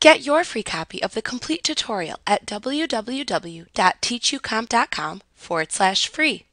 Get your free copy of the complete tutorial at www.teachucomp.com forward slash free.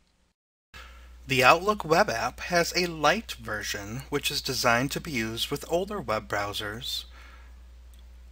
The Outlook web app has a light version which is designed to be used with older web browsers,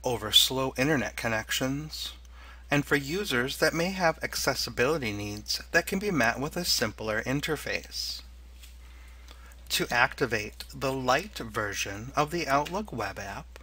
over slow internet connections, and for users that may have accessibility needs that can be met with a simpler interface. To activate the light version of the Outlook web app,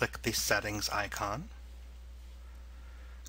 click the Settings icon.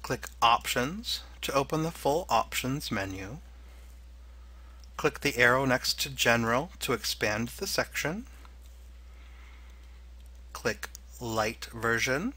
Click Options to open the full Options menu. Click the arrow next to General to expand the section. Click Light Version.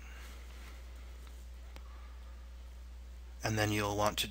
And then you'll want to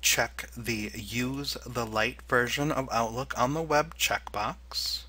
check the Use the Light version of Outlook on the web checkbox.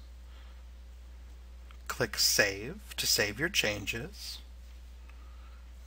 Click Save to save your changes.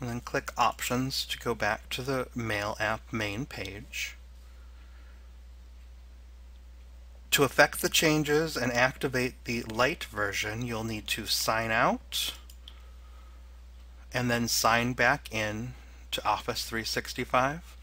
And then click Options to go back to the Mail app main page. To effect the changes and activate the light version, you'll need to sign out and then sign back in to Office 365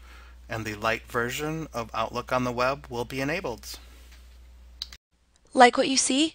and the light version of Outlook on the web will be enabled. Like what you see?